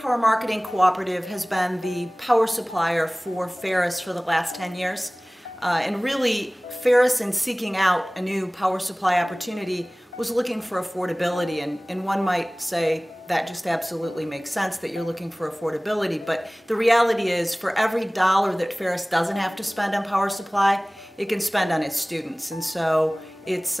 Power Marketing Cooperative has been the power supplier for Ferris for the last 10 years. Uh, and really, Ferris, in seeking out a new power supply opportunity, was looking for affordability. And, and one might say that just absolutely makes sense that you're looking for affordability. But the reality is, for every dollar that Ferris doesn't have to spend on power supply, it can spend on its students. And so it's,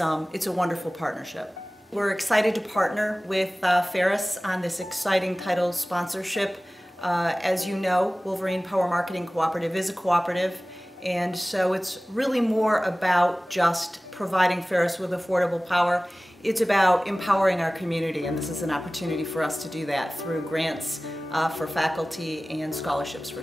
um, it's a wonderful partnership. We're excited to partner with uh, Ferris on this exciting title sponsorship. Uh, as you know, Wolverine Power Marketing Cooperative is a cooperative, and so it's really more about just providing Ferris with affordable power. It's about empowering our community, and this is an opportunity for us to do that through grants uh, for faculty and scholarships for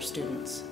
students.